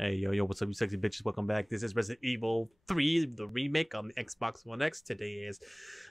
Hey, yo, yo, what's up, you sexy bitches? Welcome back. This is Resident Evil 3, the remake on the Xbox One X. Today is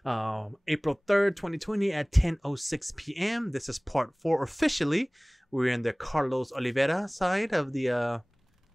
um, April 3rd, 2020 at 10.06 p.m. This is part 4 officially. We're in the Carlos Oliveira side of the uh,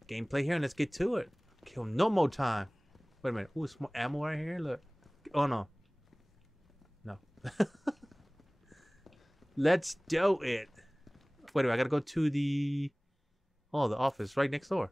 gameplay here, and let's get to it. Kill no more time. Wait a minute. Ooh, some more ammo right here. Look. Oh, no. No. let's do it. Wait a minute. I gotta go to the... Oh, the office right next door.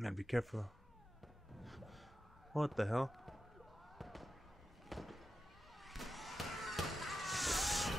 Man, be careful. What the hell?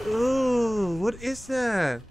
Ooh, what is that?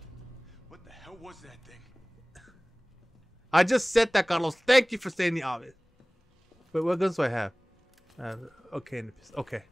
What the hell was that thing? I just said that, Carlos. Thank you for saying the obvious. Wait, what guns do I have? Uh, okay, okay.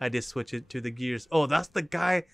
I did switch it to the gears. Oh, that's the guy.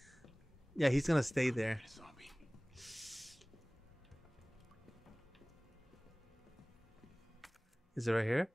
Yeah, he's gonna stay there. Zombie. Is it right here?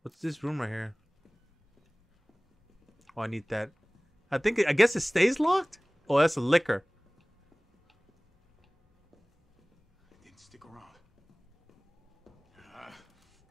What's this room right here? Oh, I need that. I think, I guess it stays locked? Oh, that's a Licker. Didn't stick around. Ah,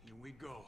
here we go.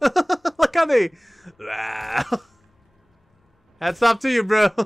Look at me. Wow. Hats off to you, bro.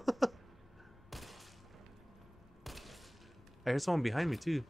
I hear someone behind me too.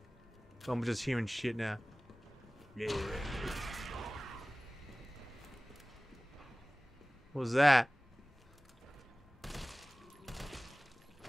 Oh, I'm just hearing shit now. Yeah. What was that?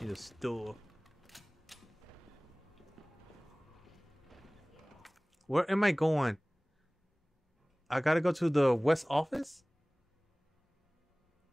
Need a stool. Where am I going? I gotta go to the west office.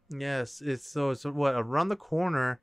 Yes, it's so it's what around the corner.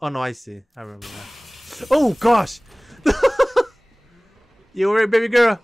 Oh no, I see. I remember that. Oh gosh! you alright, baby girl?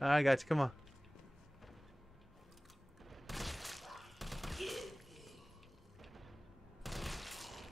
I got you. Come on.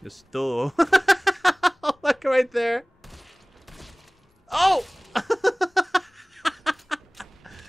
The stool. Look right there. Oh!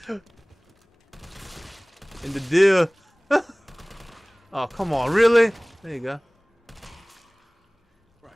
In the deal. oh, come on, really? There you go. Right.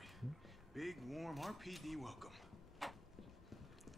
Big, warm RPD welcome.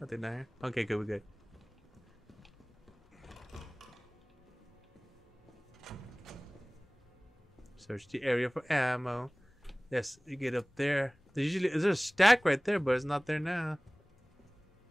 Nothing there. Okay, good, we're good. Search the area for ammo. Yes, you get up there. There's usually is there a stack right there, but it's not there now.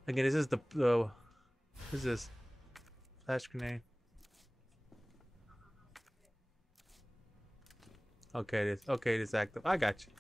Again, this is the uh, what is this? Flash grenade. Okay, it is. Okay, it is active. I got you.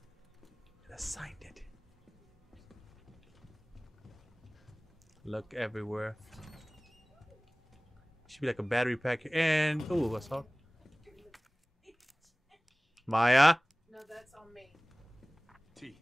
Assigned it. Look everywhere. Should be like a battery pack here. And ooh, assault. Maya. No, that's on me. T,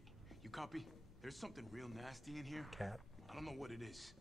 you copy? There's something real nasty in here. Cat. I don't know what it is.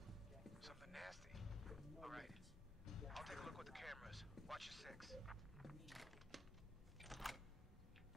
Something nasty. All right. I'll take a look with the cameras. Watch your six.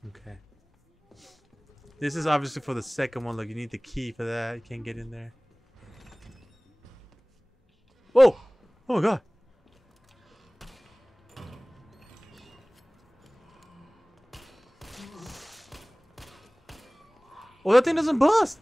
Okay. This is obviously for the second one. Look, you need the key for that. You can't get in there. Whoa! Oh my god. Oh, that thing doesn't bust.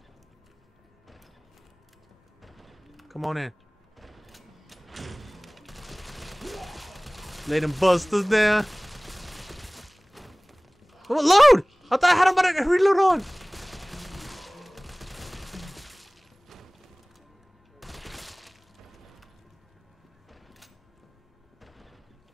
Come on in. Lay them busters down. Come on, load! I thought I had about to reload on.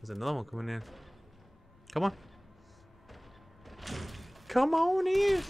There's another one coming in. Come on. Come on in.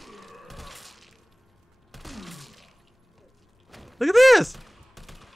Look at this.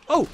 Oh.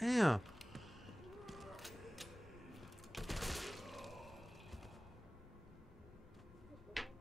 Damn.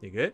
You good?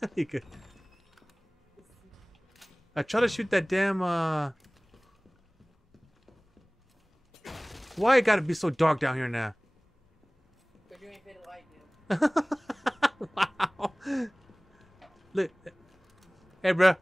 you good? I try to shoot that damn, uh... Why it gotta be so dark down here now? Wow. Look. Hey, bro.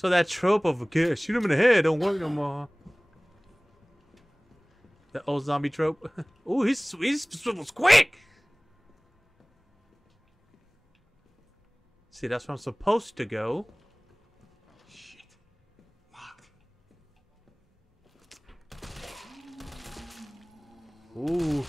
So that trope of okay, shoot him in the head don't work no more. That old zombie trope. oh, he's he's swivels quick. See, that's where I'm supposed to go. Ooh.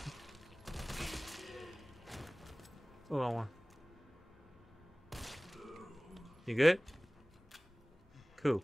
Oh, I want. You good? Cool.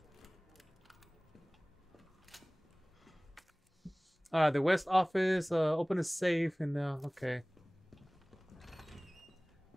Alright, the West office, uh, open a safe and, uh, okay.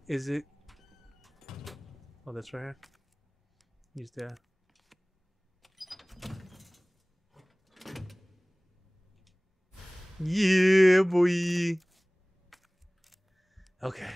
Is it? Oh, that's right here. Use that. Yeah, boy. Okay.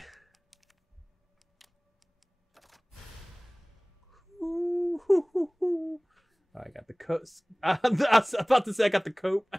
Ooh, hoo, hoo, hoo. I got the coat. I was about to say I got the coat.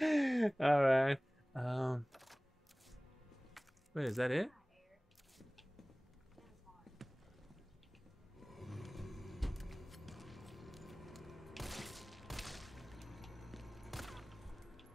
All right. Um. Wait, is that it?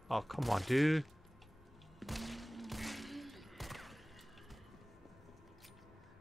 Oh, come on, dude.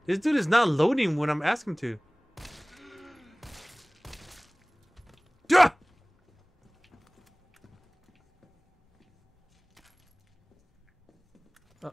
This dude is not loading when I'm asking to. Duh! Uh,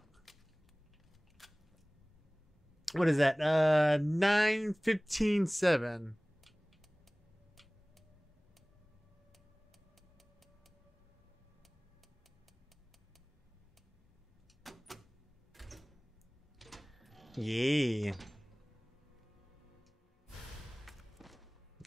What is that? Uh, nine fifteen seven. Yeah.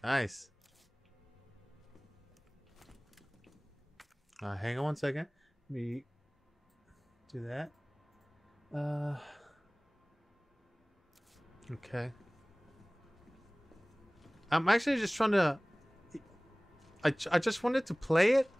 Nice. Uh, hang on one second. Let me do that. Uh. Okay. I'm actually just trying to. I, I just wanted to play it.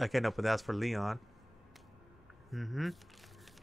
Okay, no, but that's for Leon. Mm-hmm.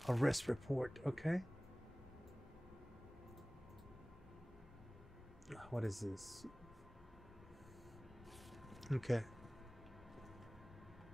Arrest report. Okay. What is this? Okay.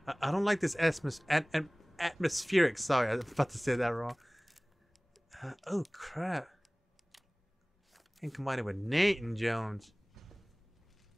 I, I don't like this atmos at, at, atmospheric. Sorry, I was about to say that wrong. Uh, oh crap! And combine it with Nathan Jones.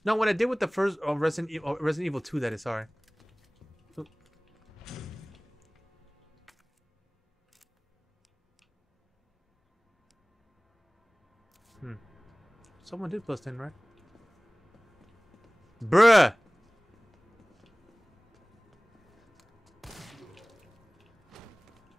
No, what I did with the first oh, Resident Evil, oh, Resident Evil 2, that is sorry. Someone did bust in, right? Bruh!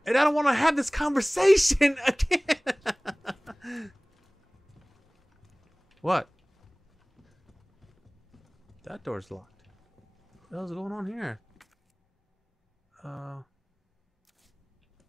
And I don't want to have this conversation again. what? That door's locked. What the going on here? Uh,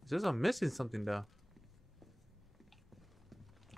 it says I'm missing something though.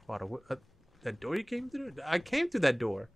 What? Uh, that door you came through? I came through that door.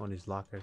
On these lockers.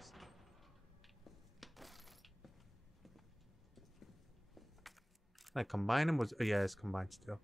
I combine them was oh, yeah, it's combined still.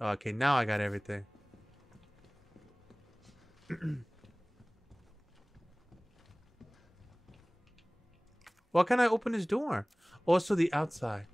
Okay, now I got everything. Why can't I open this door? Also the outside.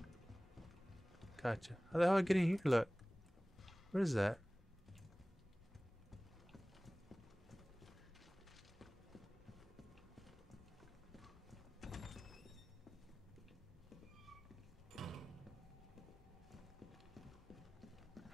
Gotcha. How the hell I get in here? Look. What is that?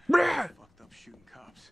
Fucked up shooting cops.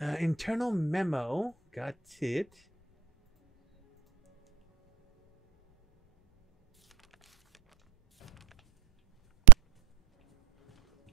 Uh, internal memo. Got it.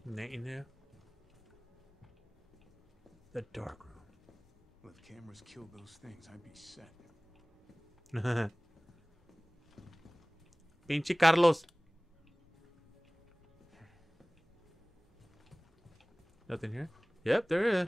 Nate in there. The dark room. Well, if cameras killed those things, I'd be set. Pinche Carlos. Nothing here? Yep, there is.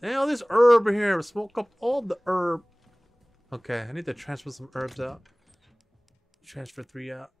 Hey, all this herb here. Smoke up all the herb. Okay, I need to transfer some herbs out. Transfer three out.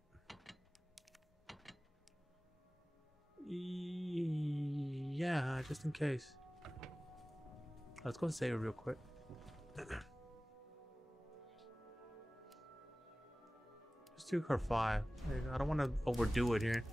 Yeah, just in case. Let's go and save it real quick. Just do you go. I don't want to overdo it here.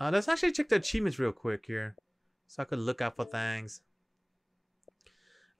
Uh, let's actually check the achievements real quick here, so I could look out for things.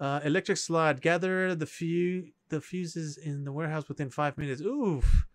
Uh, electric slide. Gather the few the fuses in the warehouse within five minutes. Oof.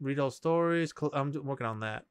Read all stories. I'm working on that.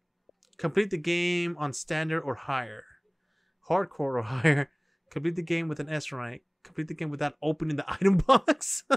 Complete the game on standard or higher. Hardcore or higher. Complete the game with an S rank. Complete the game without opening the item box.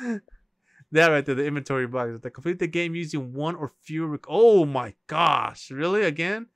that right there, the inventory box. The complete the game using one or fewer. Oh my gosh! Really again?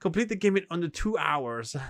Complete the game in under two hours.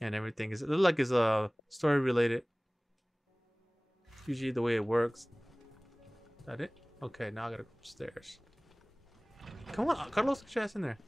And everything is it look like it's uh story related. Usually the way it works. Is that it? Okay, now I gotta go upstairs. Come on, Carlos, get your ass in there.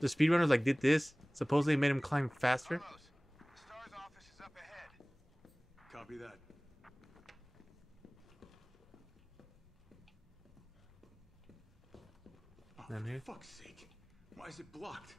The speedrunners like did this. Supposedly made him climb faster. Carlos, STARS office is up ahead. Copy that. Oh, Down here? Oh, for fuck's sake. Why is it blocked?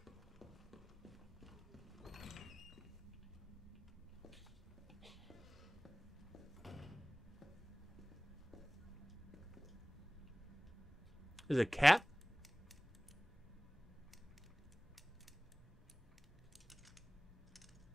There's a cat.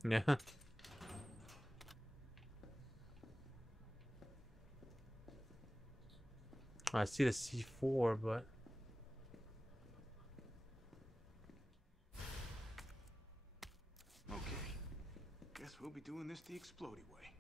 Yeah. I see the C4, but Okay. Guess we'll be doing this the explodey way.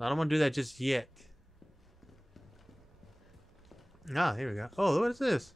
I don't want to do that just yet. Ah, here we go. Oh, what is this?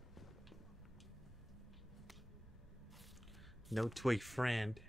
Note to a friend.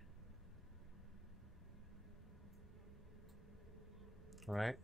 Alright.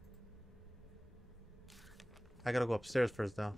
I gotta go upstairs first, though.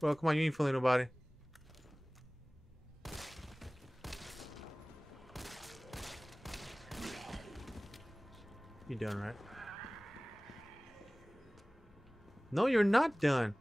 Well, come on, you ain't fooling nobody. You done, right? No, you're not done.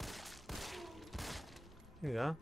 There you go.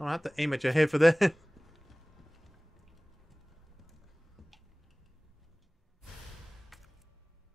I don't have to aim at your head for that.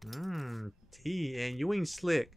Mmm, T, and you ain't slick.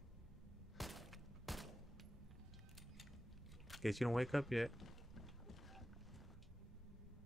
Guess you don't wake up yet.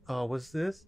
Oh, what's this?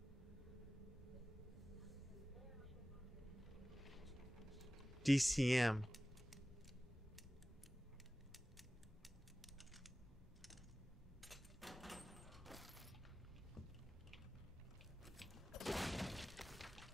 DCM.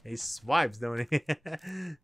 He swipes, don't he? there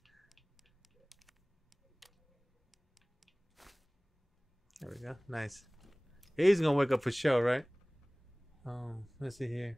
we go. Nice. He's gonna wake up for sure, right? Oh, let's see here.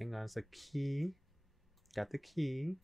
Hang on, it's a key. Got the key.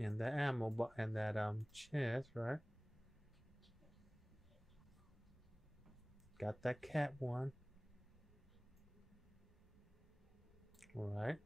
And the ammo bu- and that um chest, right? Got that cat one. Alright.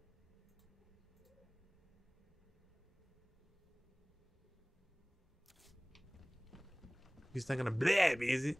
He's not gonna blab, is it?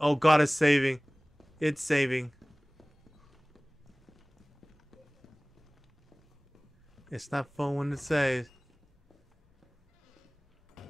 Oh god, it's saving. It's saving. It's not fun when it saves.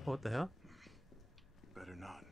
What the hell? Better not.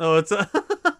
Oh, it's uh,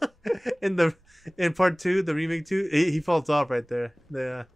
in the in part two, the remake two. He, he falls off right there. The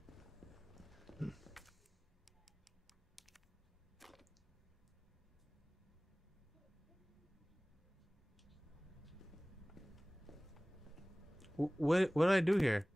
Wh- what what did I do here?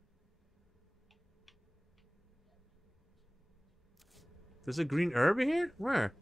There's a green herb in here? Where?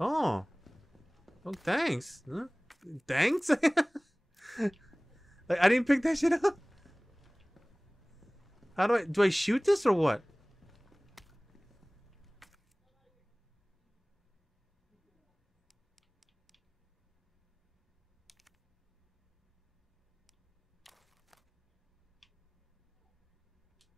Oh. Oh, thanks. Huh? Thanks? like, I didn't pick that shit up? How do I... Do I shoot this or what?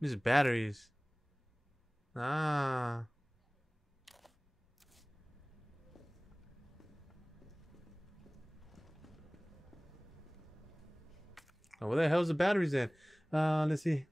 These batteries. Ah. Oh, where the hell's the batteries in? Uh, let's see.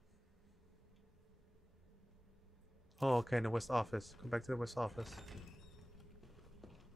Oh, okay, in the west office. Go back to the west office.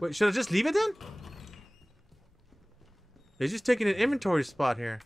Wait, should I just leave it then? They're just taking an inventory spot here.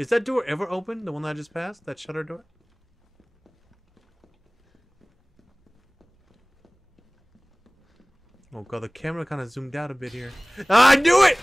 Is that door ever open? The one that I just passed? That shutter door? Oh god, the camera kind of zoomed out a bit here. Ah, I knew it!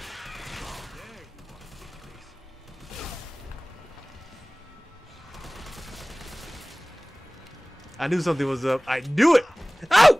I knew something was up. I knew it! Ow!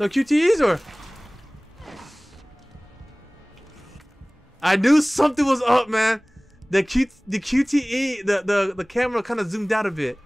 No QTEs or? I knew something was up, man. The Q the QTE the the the camera kind of zoomed out a bit.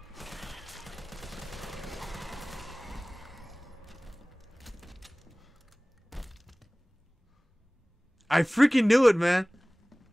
I freaking knew it, man.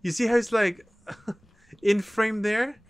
You see how it's like in frame there?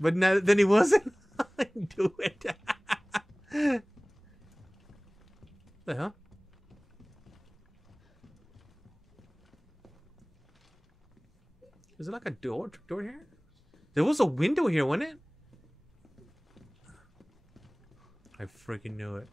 But now, then he wasn't. I knew it. the hell? Is it like a door door here? There was a window here, wasn't it? I freaking knew it.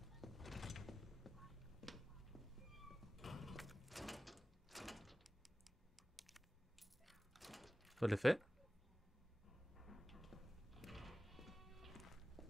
Would it fit?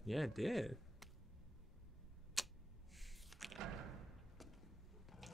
Yeah, it did.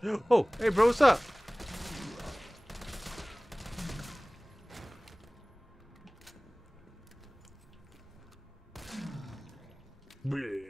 Oh, hey bro, what's up? Bleh.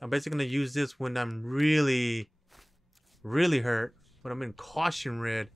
I'm basically gonna use this when I'm really, really hurt. When I'm in caution red.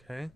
Okay.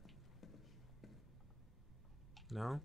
No.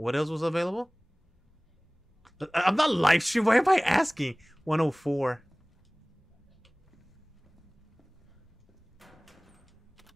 What else was available? I'm not live stream. Why am I asking? 104.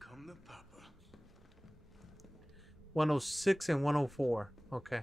Come to Papa. 106 and 104. Okay.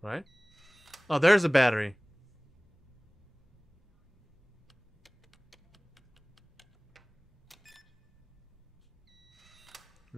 Right? Oh, there's a battery.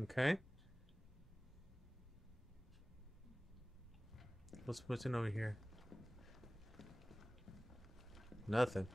Okay. What's what's in over here? Nothing.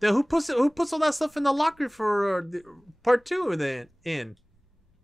Then who puts it, who puts all that stuff in the locker for uh, the, part two or the in?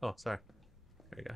Oh, sorry. There you go.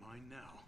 Mine now.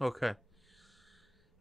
Okay.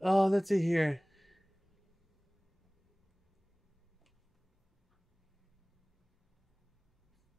Oh, let's see here.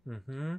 Mm-hmm.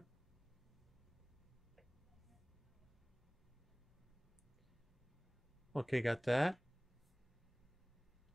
Okay, got that.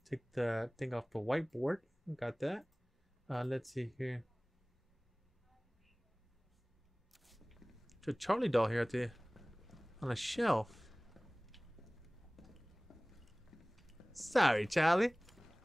Take the thing off the whiteboard. Got that. Uh, let's see here. There's a Charlie doll here at the on a shelf. Sorry, Charlie.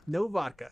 No vodka.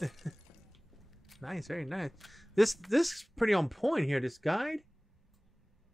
nice, very nice. This this is pretty on point here. This guide.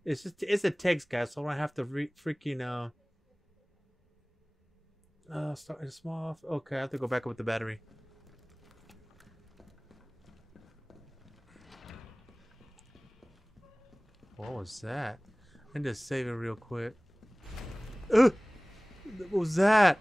It's just it's a text guide, so I don't have to re freaking uh. Uh, start a small. Okay, I have to go back up with the battery. What was that? I need to save it real quick. Ugh! What was that?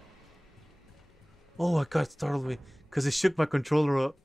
Oh my god, startled me. Because it shook my controller up.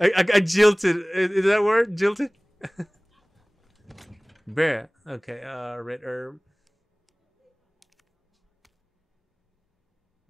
I, I, I jilted. Is, that word? Jilted? Bear. Okay, uh, red herb.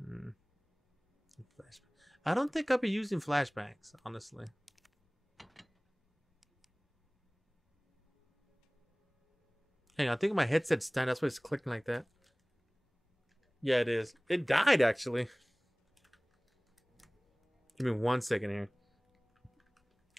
Hmm. I don't think I'll be using flashbacks, honestly. Hang on, I think my headset's down. That's why it's clicking like that. Yeah, it is. It died, actually. Give me one second here.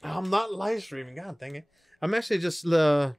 I'm not live streaming. God dang it. I'm actually just uh,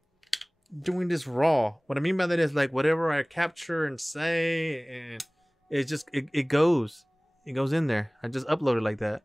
doing this raw. What I mean by that is like whatever I capture and say, and it just it, it goes, it goes in there. I just upload it like that.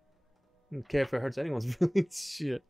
I don't care if it hurts anyone's feelings. Shit.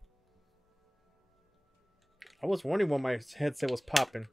I was wondering when my headset was popping.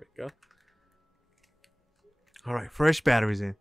There we go. All right, fresh batteries in.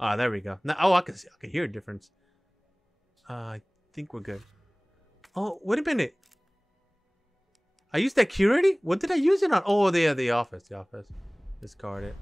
Ah, there we go. Now, oh, I can see, I can hear a difference. Uh, I think we're good. Oh, wait a minute. I used that security? What did I use it on? Oh, the the office, the office. Discard it.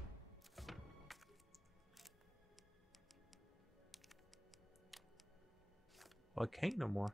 Well, I can't no more.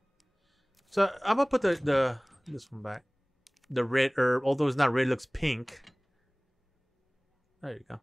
So I'm gonna put the the this one back. The red or although it's not red, it looks pink. There you go.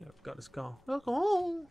Yeah, I've got his skull. Oh.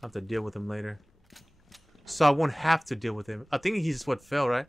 I have to deal with him later. So I won't have to deal with him. I think he's what fell, right?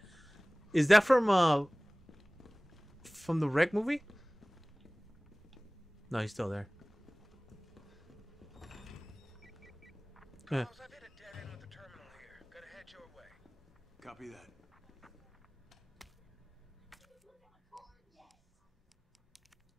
Is that from uh from the wreck movie? No, he's still there. Yeah. I've hit a dead end with the terminal here. Gotta head your way. Copy that.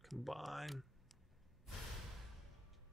Combine.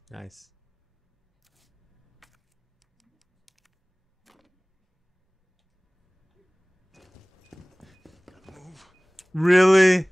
Nice. Really?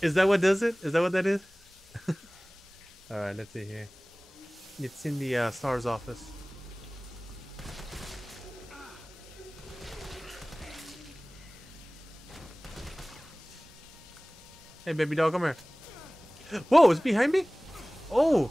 Is that what does it? Is that what that is? Alright, let's see here. It's in the uh, STARS office. Hey, baby dog, come here. Whoa, it's behind me? Oh!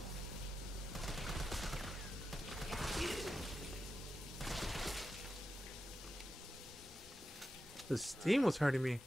The steam was hurting me.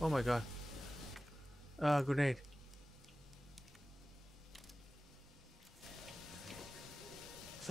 Oh my god. Uh, grenade.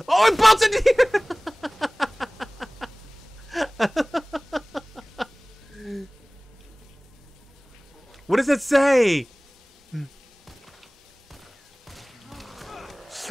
Oh, it bounced in here! what does it say? Hmm.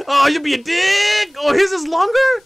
Oh, you'll be a dick! Oh, his is longer?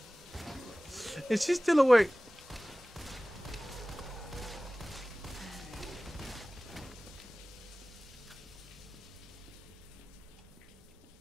Is she still awake?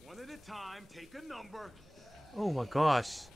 One at a time. Take a number. Oh my gosh.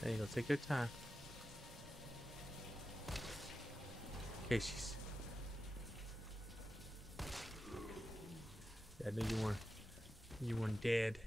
There you go, take your time. Okay, she's. Yeah, I knew you weren't. You weren't dead.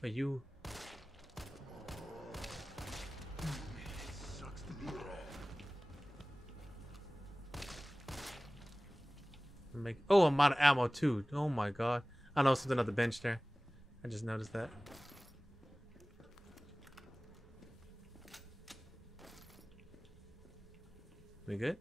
But you. Sucks to be Brad. Make oh, I'm out of ammo too. Oh my god. I know something on the bench there. I just noticed that. We good?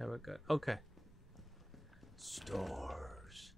Yeah, we're good. Okay. Stars.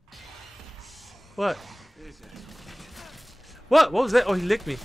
What? What? What was that? Oh, he licked me.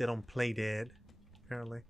They don't play dead, apparently.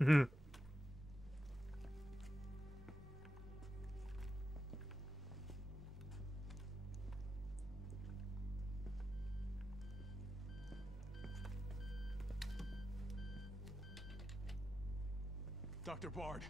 Mhm. Dr. Bard.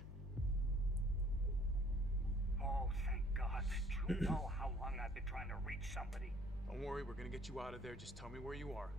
Oh, thank God. Do you know how long I've been trying to reach somebody? Don't worry, we're gonna get you out of there. Just tell me where you are.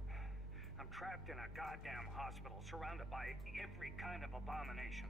I'm trapped in a goddamn hospital, surrounded by every kind of abomination.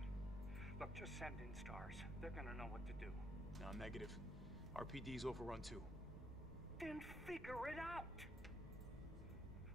Look, just send in stars. They're gonna know what to do. No, negative. RPD's overrun too. Then figure it out.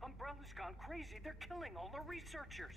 Umbrella's gone crazy. They're killing all the researchers.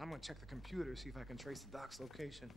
I'm gonna check the computer, see if I can trace the doc's location.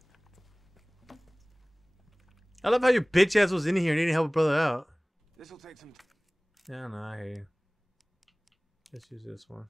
I love how your bitch ass was in here and didn't help a brother out. This'll take some Yeah, no, I hear you. Let's use this one.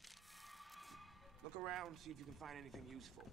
Look around, see if you can find anything useful.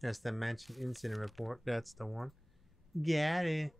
That's the mansion incident report. That's the one. Got it.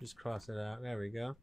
Just cross it out. There we go.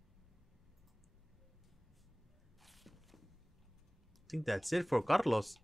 Think that's it for Carlos.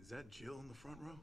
Is that Jill in the front row?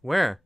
Where?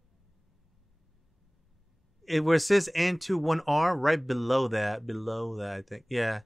It where it says N21R, right below that. Below that, I think. Yeah.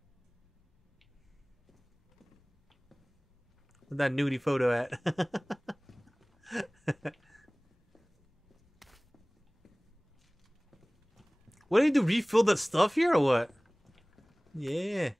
Where's that nudie photo at? what do you do? Refill the stuff here or what? Yeah.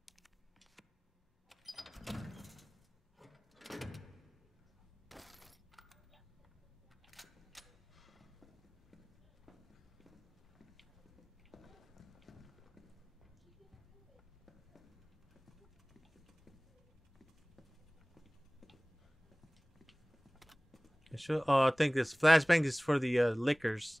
Should, uh, I think this flashbang is for the uh, Lickers,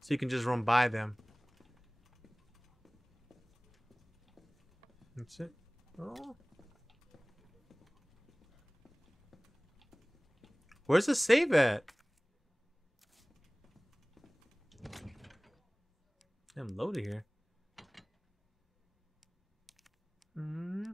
so you can just run by them. That's it. Oh. Where's the save at? I'm loaded here. Hmm.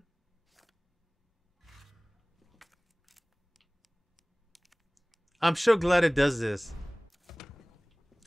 I'm sure glad it does this.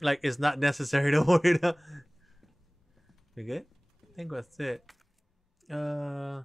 Like, it's not necessary to worry about. We good? I think that's it. Uh.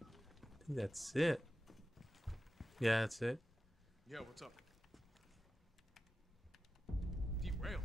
I think that's it. Yeah, that's it. Yeah, what's up? Derailed.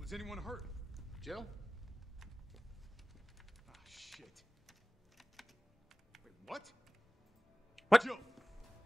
Was anyone hurt? Jill? Ah, shit. Wait, what? What? Jill!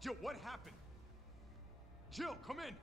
Jill, what happened? Jill, come in!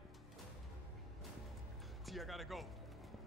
T, I gotta go.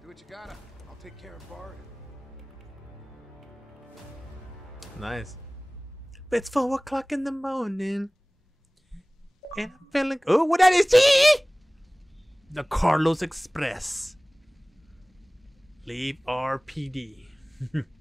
Do what you gotta. I'll take care of Bard. Nice. But it's four o'clock in the morning. And I'm feeling. Oh, what that is? T? The Carlos Express. Leave RPD.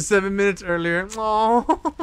seven minutes earlier. Oh,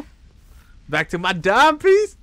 back to my dime piece.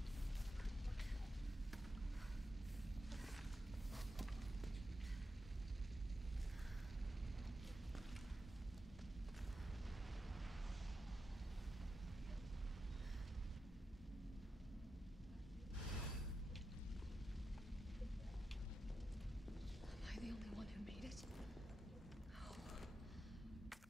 Am I the only one who made it?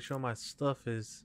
Make sure my stuff is.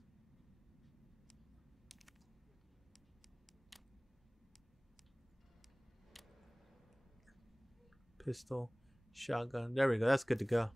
Pistol, shotgun. There we go. That's good to go.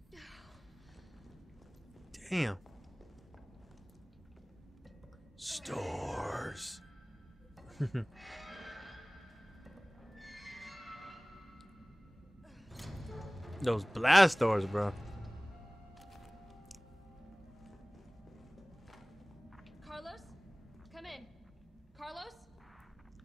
Damn. Stores. Those blast doors, bro.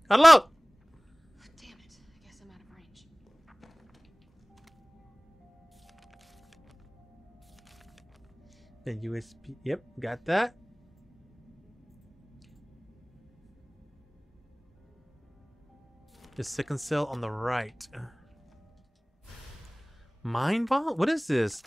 Hello. Damn it. I guess I'm out of range. The USB. Yep, got that. The second cell on the right. Mine vault? What is this?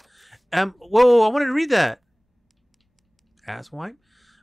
Um. Whoa! I wanted to read that. Ass wipe.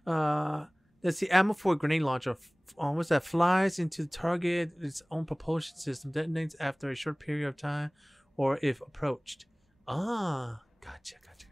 Uh. That's the ammo for a grenade launcher. Uh, what's that? Flies into the target. Its own propulsion system detonates after a short period of time, or if approached. Ah, gotcha, gotcha.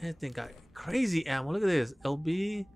That thing got crazy ammo. Look at this. LB.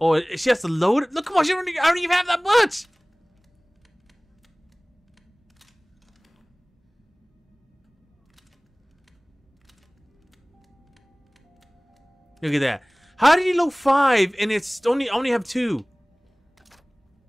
Oh, she has to load it. Look, come on. She don't, I don't even have that much. Look at that. How did you load five and it's only only have two?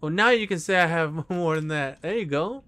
Well, now you can say I have more than that. There you go.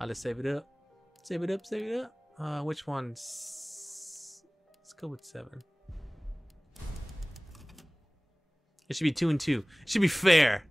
I'll just save it up. Save it up, save it up. Uh, which one? Let's go with seven. It should be two and two. It should be fair.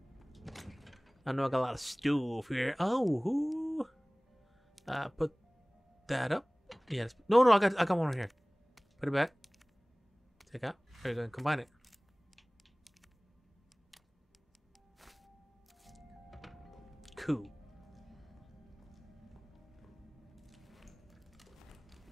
I know I got a lot of stuff here. Oh, who? Uh, put that up. Yes. No, no, I got, I got one right here. Put it back. Take out. Go. and Combine it. Cool.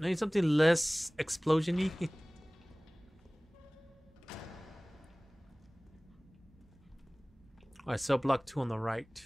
I need something less explosion-y. Alright, cell block two on the right.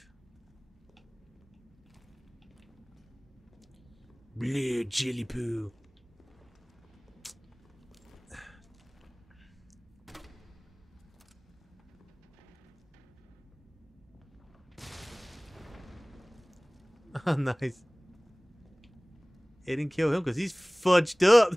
Blue jelly poo. Nice. It didn't kill him because he's fudged up.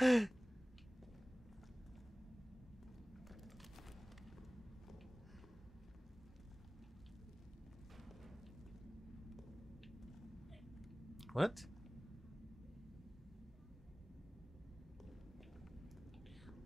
what?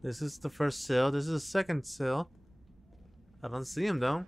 This is the first cell. This is the second cell. I don't see him though.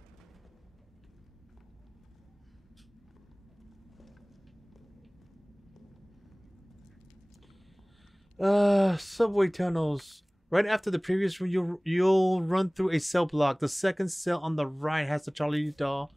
Subway tunnels. Right after the previous one, you'll, you'll run through a cell block. The second cell on the right has the Charlie doll.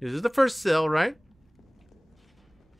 This is the first cell, right?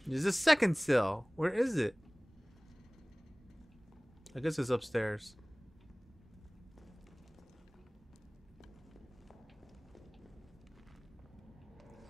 This is the second cell. Where is it? I guess it's upstairs.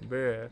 Bruh.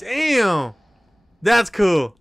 Damn! That's cool.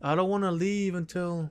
I don't want to leave until...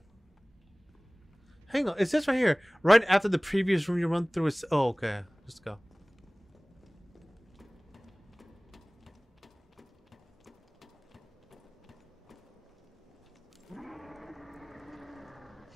Hang on, it says right here. Right after the previous room you run through is... Oh, okay. Just go.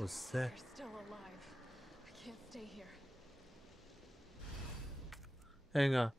What's that? Still alive. I can't stay here. Hang on.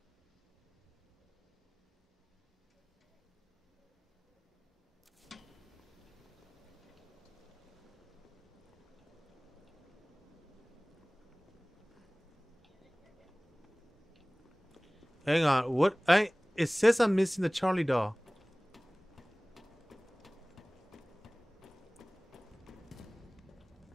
Hang on. What? I. It says I'm missing the Charlie doll.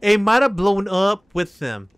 It might have blown up with them.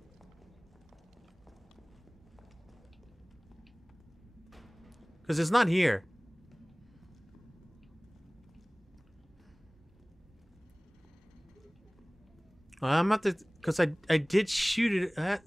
Because it's not here. I'm not the because I I did shoot it at.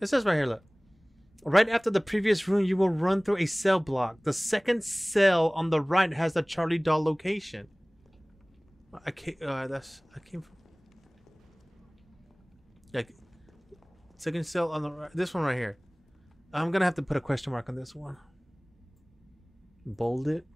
It says right here, look. Right after the previous room, you will run through a cell block. The second cell on the right has the Charlie doll location. I can't. Uh, that's I came from. Like, second cell on the right. This one right here. I'm gonna have to put a question mark on this one. Bold it.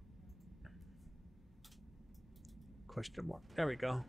Question mark. There we go.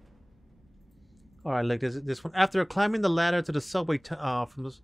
All right, look this this one. After climbing the ladder to the subway, uh, from the,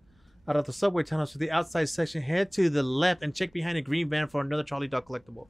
out of the subway tunnels to the outside section, head to the left and check behind a green van for another Charlie doll collectible.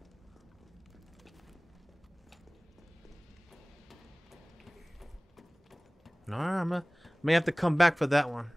Gonna, may have to come back for that one.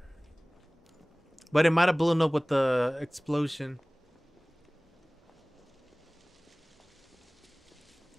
But it might have blown up with the explosion.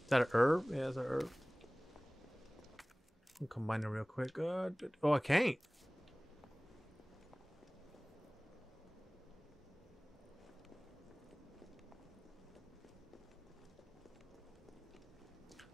Is that a herb? Yeah, it's herb. I'll combine it real quick. Uh, oh, I can't.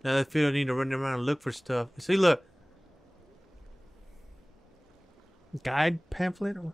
Now that feel I need to run around and look for stuff. See, look. Guide pamphlet? Or-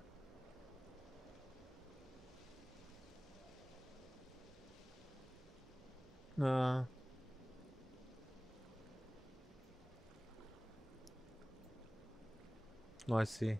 Uh. Oh, I see.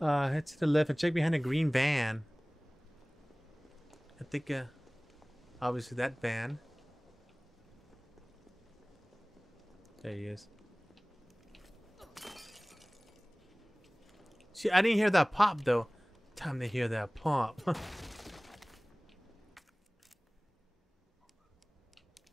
Uh, head to the left and check behind a green van. I think, uh, obviously that van. There he is. See, I didn't hear that pop though. Time to hear that pop.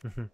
Mhm.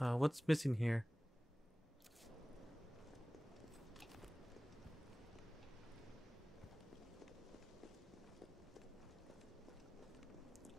uh, what's missing here?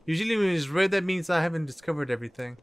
Usually when it's red, that means I haven't discovered everything.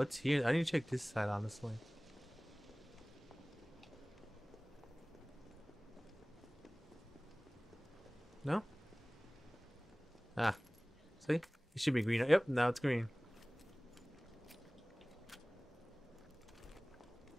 What's here? I need to check this side, honestly. No? Ah. See? It should be green. Yep, now it's green.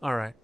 Alright.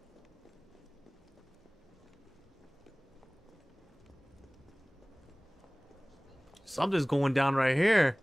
Something's going down right here.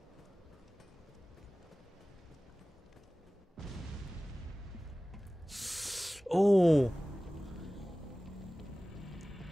Oh.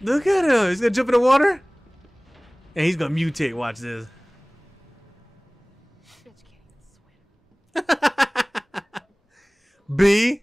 Look at him. He's gonna jump in the water. And he's gonna mutate. Watch this. Can't swim. B.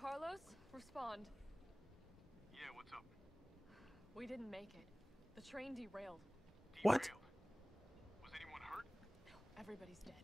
Carlos, respond. Yeah, what's up? We didn't make it. The train derailed. What? Derailed. Was anyone hurt? Everybody's dead.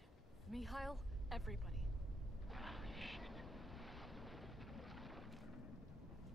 Mikhail, everybody. Ah,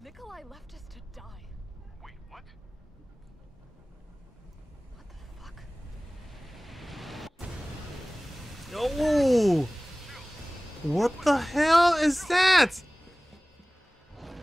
Nikolai left us to die. Wait, what? What the fuck? Oh. What the hell is that?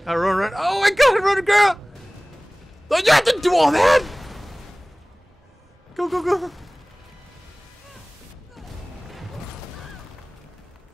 I run right. Oh my god, run, girl! Don't you have to do all that? Go, go, go.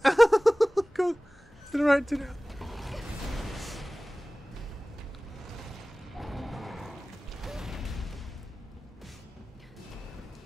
go to the right, to the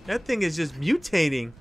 That thing is just mutating.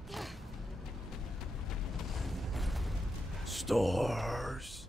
Stars.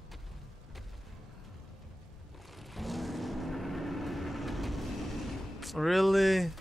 Really?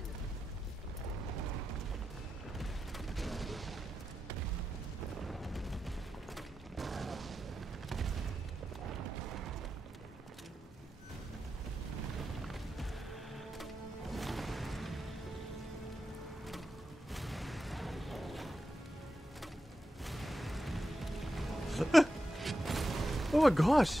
Oh my gosh.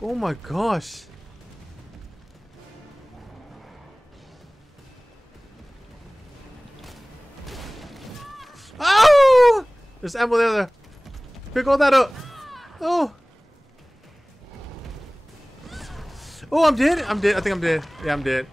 Oh my gosh. Oh! There's ammo there. Pick all that up. Oh. Oh, I'm dead. I'm dead. I think I'm dead. Yeah, I'm dead.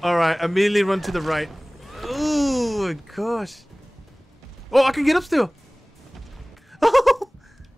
All right, immediately run to the right. Oh my gosh. Oh, I can get up still. Oh,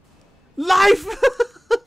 life.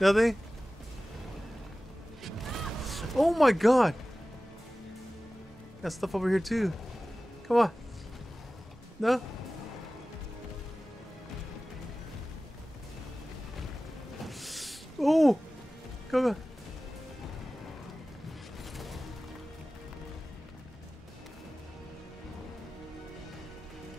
Nothing. Oh my god. Got stuff over here too. Come on. No.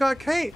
God, Kate!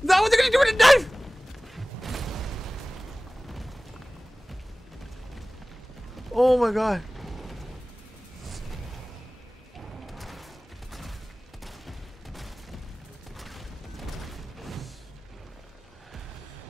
No, what's it gonna do with a knife? Oh my god.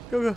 Go, go.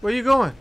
Where are you going?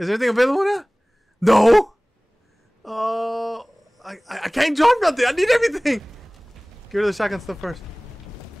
Is there anything available now? No. Uh, I, I can't jump nothing. I need everything. Get rid of the shotgun stuff first.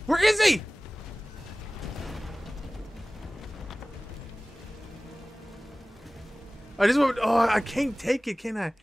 Where is he? I just want. Oh, I can't take it, can I?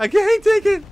I can't take it.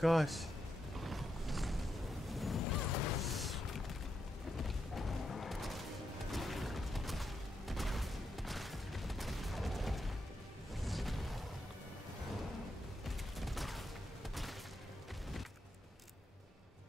Gosh.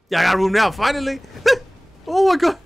Yeah, I got room now, finally! oh my god!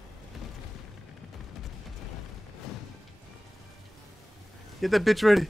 Get that bitch ready.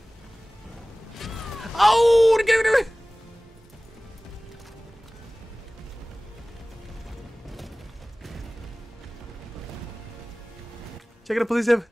It out, police have.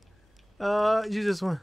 Uh, use this one.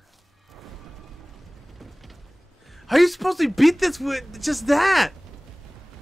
How are you supposed to beat this with just that?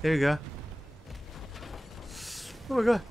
There you go. Oh my god.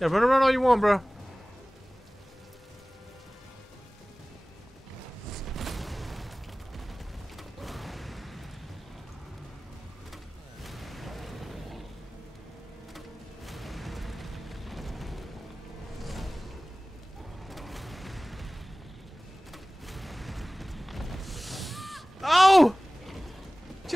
Yeah, run around all you want, bro.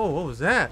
Whoa, what was that?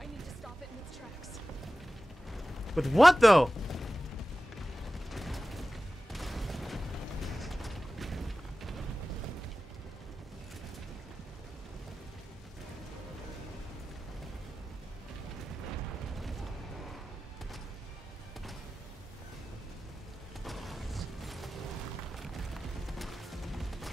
I need to stop it in its tracks. With what though?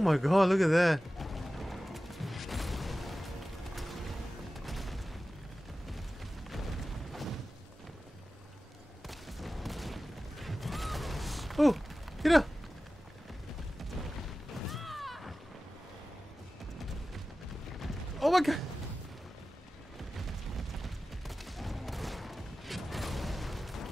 Oh my god, look at that. Oh, get up. Oh my god.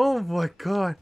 Oh my god.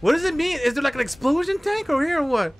What does it mean? Is there like an explosion tank over here or what?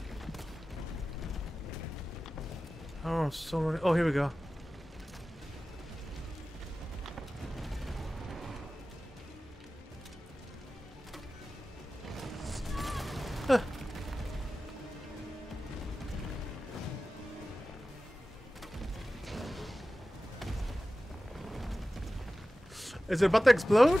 Is it about to explode?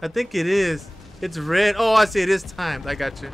I think it is. It's red. Oh, I see. It is timed. I got you.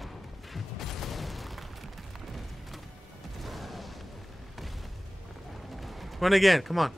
Run again. Come on.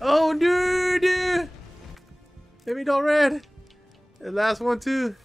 Oh, dude, dude. Let me all red. The last one, too.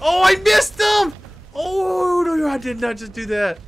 Oh, I missed him! Oh, no, I did not just do that.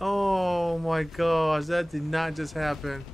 Oh my gosh, that did not just happen.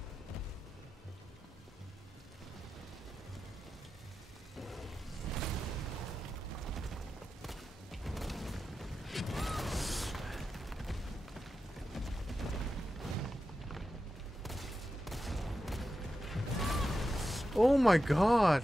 Oh my god.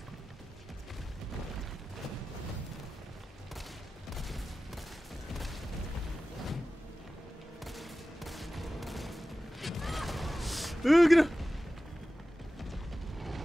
Ooh, get up.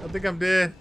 I think I'm dead.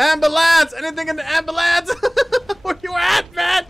Ambulance! Anything in the ambulance? Where you at, man?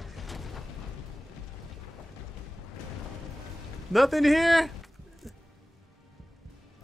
Nothing here?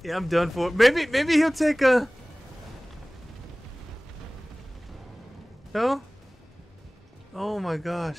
Yeah, I'm done for. Maybe, maybe he'll take a. No. Oh my gosh.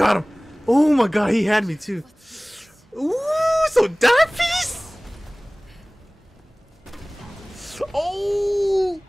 Got him. Oh my god, he had me too. Ooh, so that piece? Oh!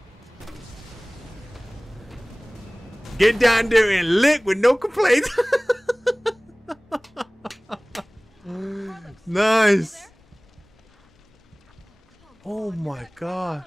Get down there and lick with no complaints. nice. Oh my god.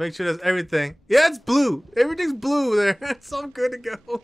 Make sure that's everything. Yeah, it's blue. Everything's blue there. so I'm good to go.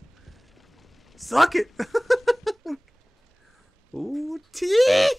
Suck it. Ooh, tea.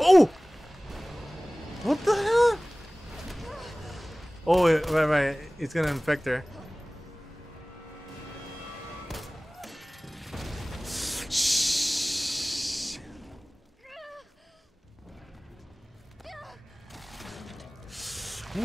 Oh! What the hell? Oh, right, right. It's gonna infect her.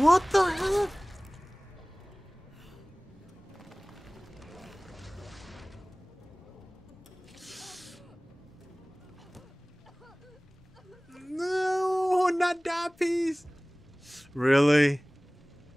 What the hell? No, not that piece. Really?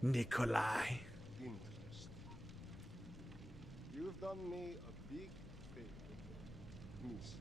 Nikolai. interest. You've done me a big favor, miss.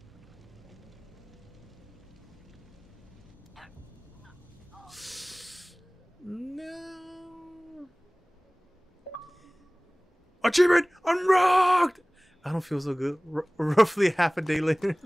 No. Achievement unlocked! I don't feel so good. R roughly half a day later.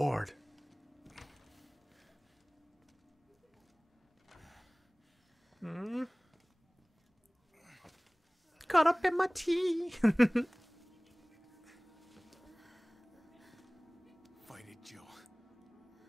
Bard. Hmm. Caught up in my tea. Fight it, Jill.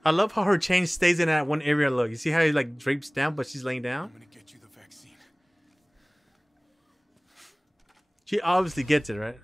I love how her chain stays in that one area. Look, you see how he like drapes down, but she's laying I'm down. gonna get you the vaccine. She obviously gets it, right?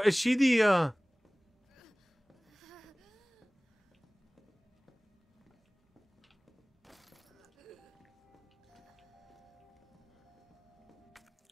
Is she the uh?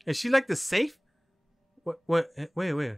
Is she like the safe? What? What? eh, Wait, wait.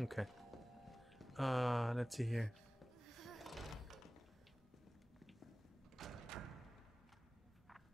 Okay. Uh, let's see here.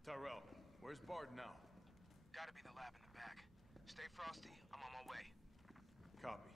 Tyrell, where's Bard now? Gotta be the lab in the back. Stay frosty. I'm on my way. Copy.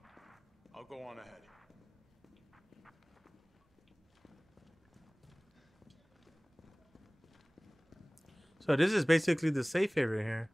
I'll go on ahead. So this is basically the safe area here.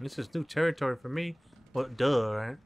This is new territory for me. Well, duh, right?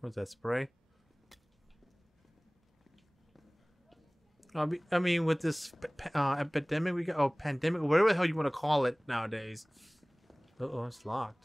What's that spray? I mean, I mean, with this uh, epidemic, we got oh pandemic, whatever the hell you want to call it nowadays. Uh oh, it's locked.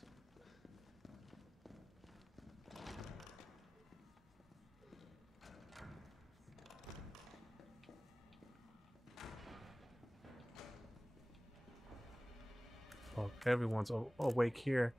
Fuck, everyone's awake here,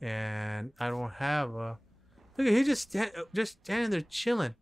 and I don't have a. Look at he just sta- just standing there chilling.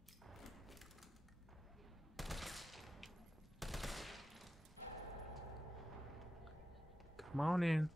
Come on in.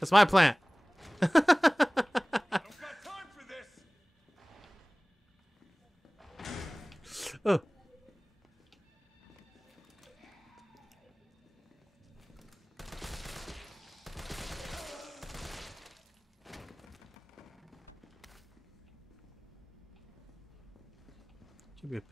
That's my plant. I don't got time for this! oh.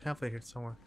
Pamphlet here somewhere.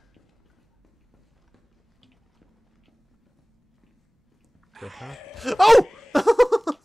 The hell? Oh!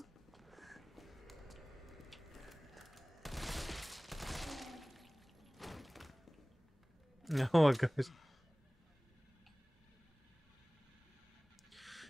Oh my gosh.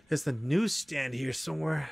There's the newsstand here somewhere.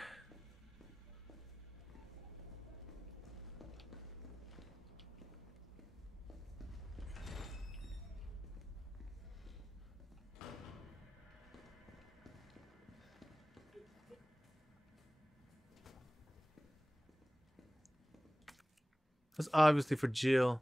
Obviously for Jill.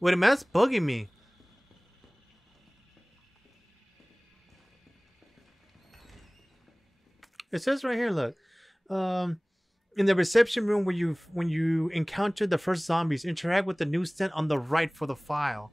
Wait a that's bugging me. It says right here, look. Um, in the reception room where you when you encounter the first zombies, interact with the newsstand on the right for the file.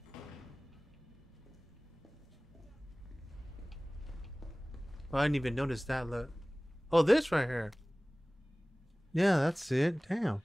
Oh, I didn't even notice that. Look. Oh, this right here. Yeah, that's it. Damn.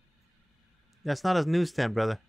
That's not a newsstand, brother.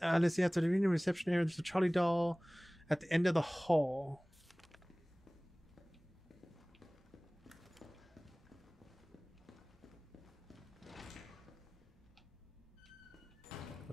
Uh, let's see. After the reading reception area, there's a Charlie doll at the end of the hall.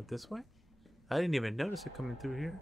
This way? I didn't even notice it coming through here.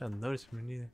I didn't notice him neither.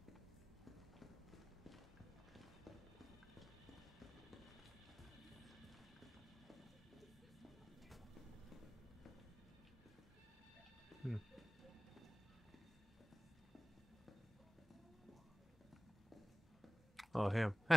Oh, him.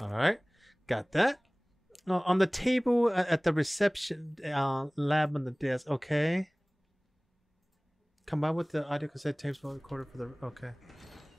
All right, got that. No, on the table at, at the reception uh, lab on the desk. Okay. Combine with the audio cassette tapes will recorder for the. Okay.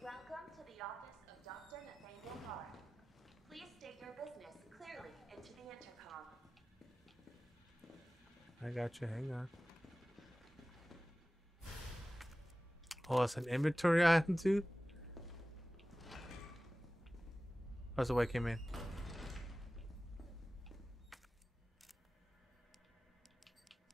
Welcome to the office of Dr. Nathaniel Carr. Please state your business clearly into the intercom. I got you. Hang on. Oh, an inventory item too. That's the way it came in.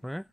Where?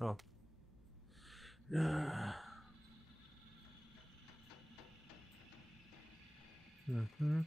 Oh. mm-hmm.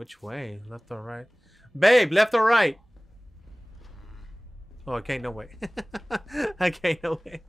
Which way? Left or right? Babe, left or right? Oh, okay, no way. okay, no way.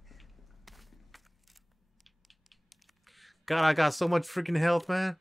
God, I got so much freaking health, man.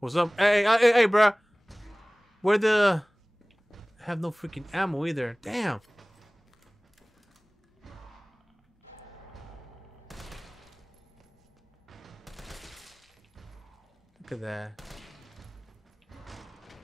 What's up? Hey, hey, hey, hey, bro. Where the... I have no freaking ammo either. Damn. Look at that.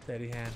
Steady hand.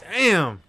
Damn.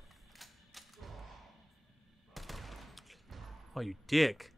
Oh, you dick.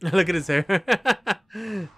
Look at his hair.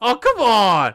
oh, come on.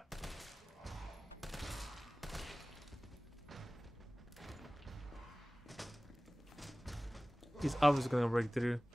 He's obviously gonna break through.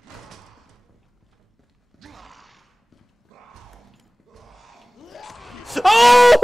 Oh!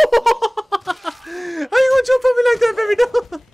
How you gonna jump on me like that, baby? No!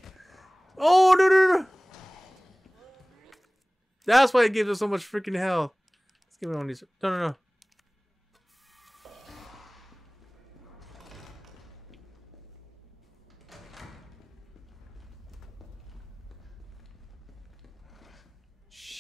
Oh, no, no, no. That's why it gives us so much freaking health. Let's give it on these. No, no, no.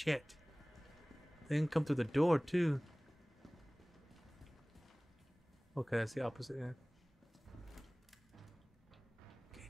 Shit. They didn't come through the door, too. Okay, that's the opposite end.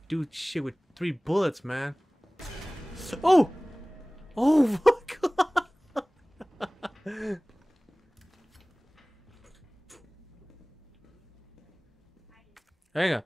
Dude, shit with three bullets, man. Oh! Oh my god! Hang on.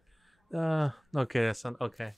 Uh, okay, that's not okay.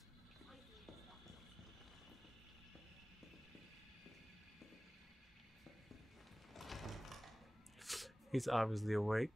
He's obviously awake.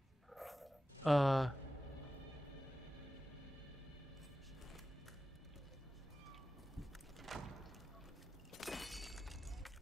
Uh.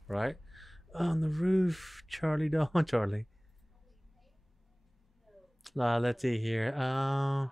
Right? On the roof, Charlie Dawn, Charlie. Uh, let's see here. Uh,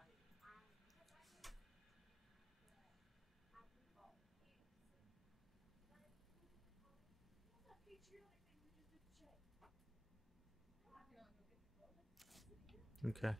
okay.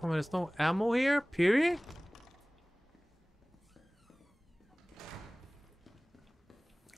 Come on, there's no ammo here? Period?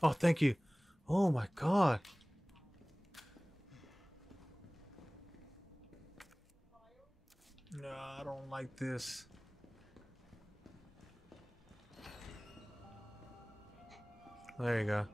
Oh, thank you. Oh my god. No, I don't like this. There you go.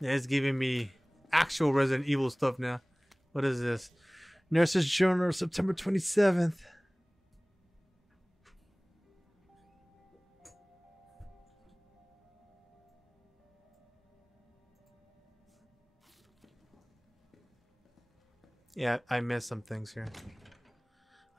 It's giving me actual Resident Evil stuff now. What is this? Nurse's Journal, September 27th. Yeah, I missed some things here.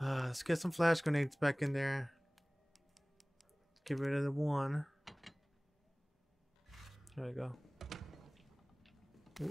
Uh, let's get some flash grenades back in there. Get rid of the one. There we go.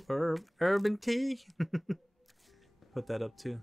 Herb, urban tea. Put that up too.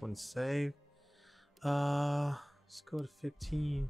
One save. Uh, let's go to 15.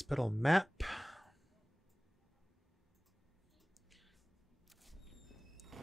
Hospital map.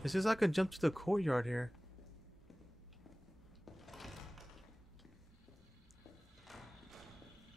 This is like a jump to the courtyard here.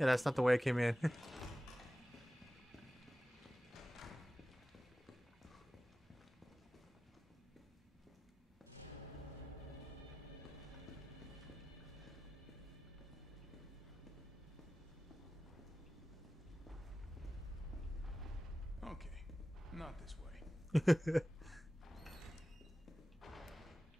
Yeah, that's not the way I came in.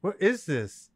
what is this?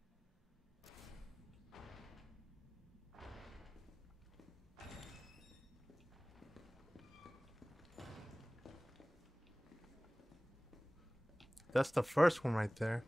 That's the first one right there.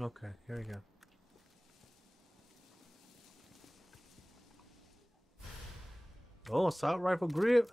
Okay, here we go. Oh, assault rifle grip.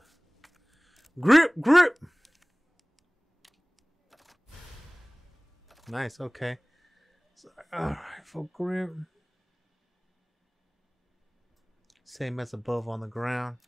Grip, grip. Nice, okay. Uh, rifle grip. Same as above on the ground.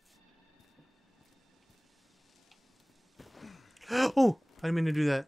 Oh, I didn't mean to do that.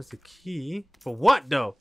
That's the key. For what, though?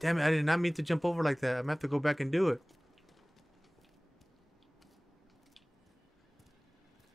Damn it, I did not mean to jump over like that. I'm gonna have to go back and do it.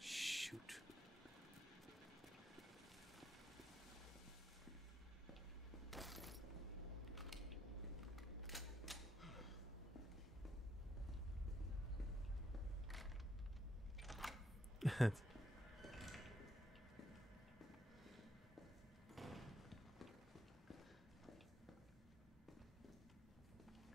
Shoot.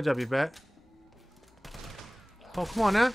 Told you I'd be back. Oh, come on now.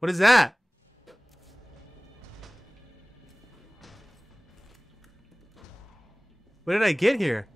What is that? What did I get here?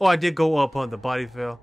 Oh, I did go up on the body fell.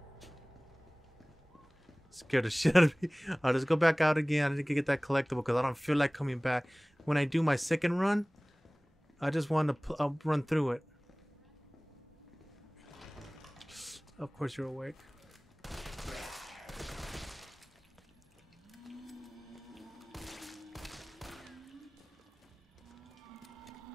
Scared the shit out of me. I'll just go back out again. I need to get that collectible because I don't feel like coming back. When I do my second run, I just want to I'll uh, run through it. Of course you're awake.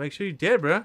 Make sure you did, bro.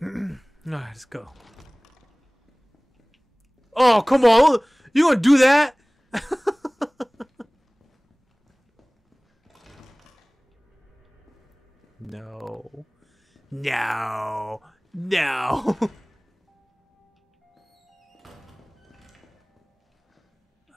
Alright, let's go. Oh, come on. You gonna do that? no. No. No.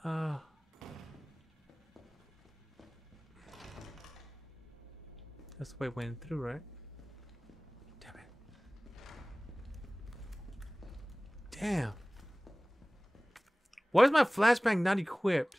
Uh, That's way it went through, right? Damn it. Damn. Why is my flashbang not equipped?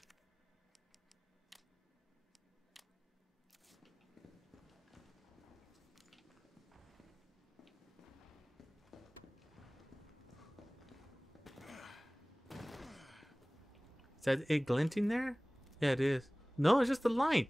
Is that it glinting there? Yeah, it is. No, it's just the light.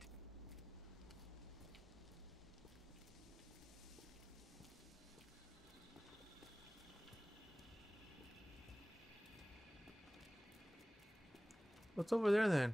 What's over there then?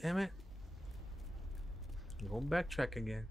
Damn it. Going backtrack again.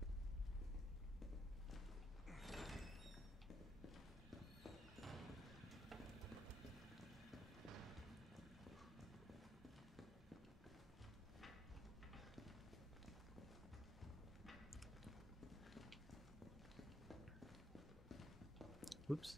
Oops.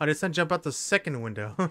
Oh, this son jump out the second window.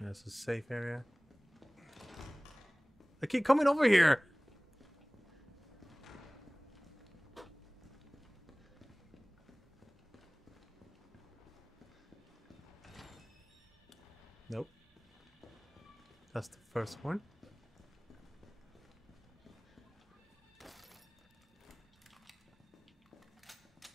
That's a safe area. I keep coming over here. Nope. That's the first one.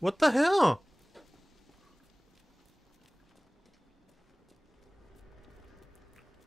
What the hell?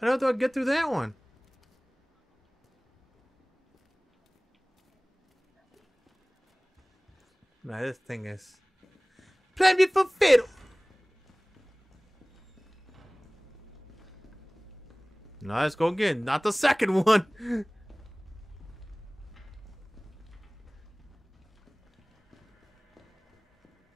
How do I get through that one? Nah, this thing is... Plan me for fiddle! Nah, let's go again. Not the second one!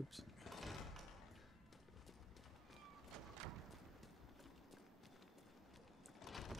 Oops.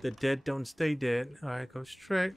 The dead don't stay dead. Alright, go straight.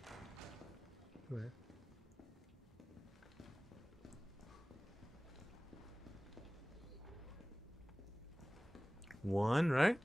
One, right?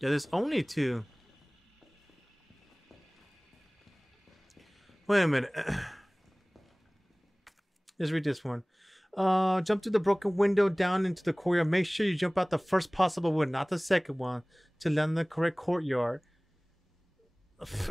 Yeah, there's only two. Wait a minute. Let's read this one. Uh, jump through the broken window down into the courtyard. Make sure you jump out the first possible one, not the second one, to land in the correct courtyard.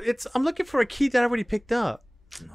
It's. I'm looking for a key that I already picked up.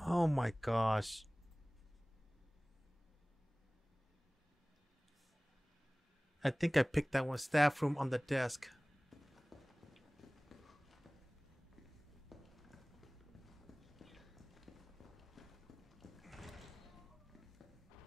Oh my gosh. I think I picked that one. Staff room on the desk.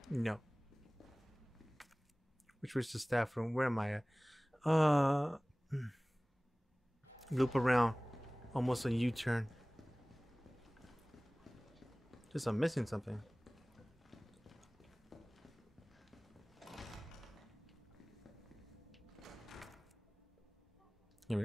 No. Which was the staff room? Where am I at? Uh, loop around. Almost a U-turn. Just I'm missing something.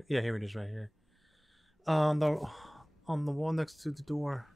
Yeah, here it is, right here. On the on the wall next to the door.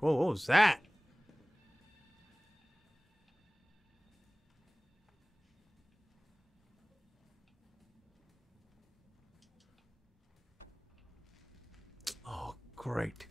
Whoa, what was that? Oh, great.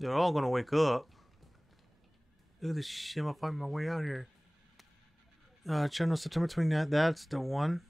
They're all gonna wake up. Look at this shit. I'm find my way out here. Uh, channel September 29th. That's the one.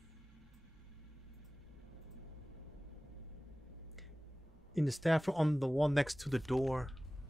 In the staff room on the wall next to the door.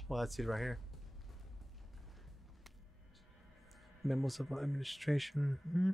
Well, that's it right here. Memos of administration. Hmm.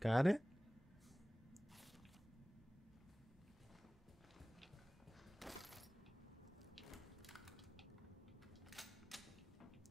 Got it?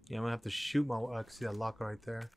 Yeah, I'm gonna have to shoot my. I can uh, see that locker right there.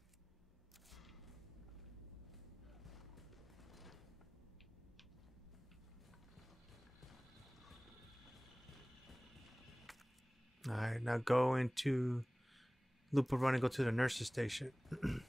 All right, now go into loop around and go to the nurse's station.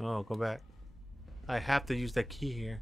oh, go back. I have to use that key here.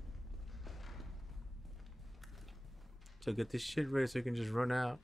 So get this shit ready so you can just run out.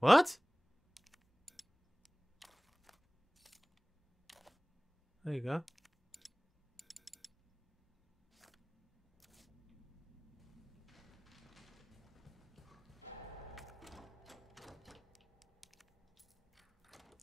What? There you go.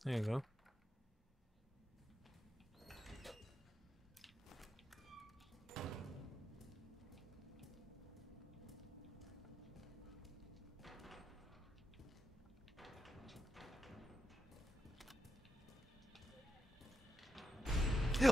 There you go.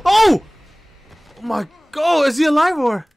Oh! Oh my god, is he alive or?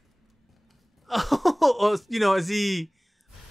Oh, you know, is he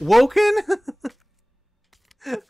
woken?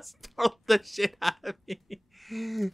Startled the shit out of me.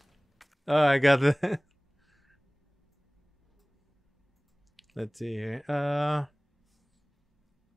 Oh, I got that. Let's see here. Uh,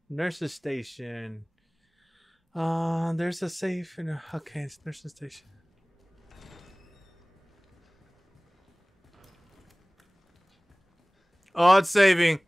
nurse's station. Uh, there's a safe in a okay, it's nurse's station. Oh, it's saving.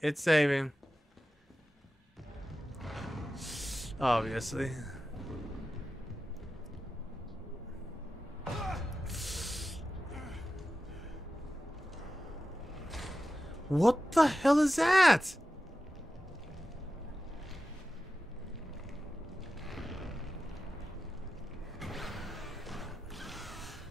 It's saving. Obviously. What the hell is that?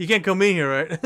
You can't come in here, right?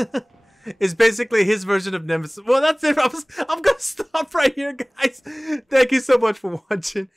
it's basically his version of Nemesis. Well, that's it. I'm, I'm gonna stop right here, guys. Thank you so much for watching.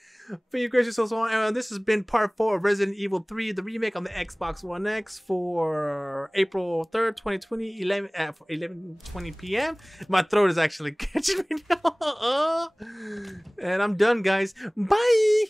For you gracious souls, and this has been part four of Resident Evil 3, the remake on the Xbox One X for April 3rd, 2020, 11 uh, at 11 20 p.m. My throat is actually catching me now. Uh-uh. and I'm done, guys. Bye.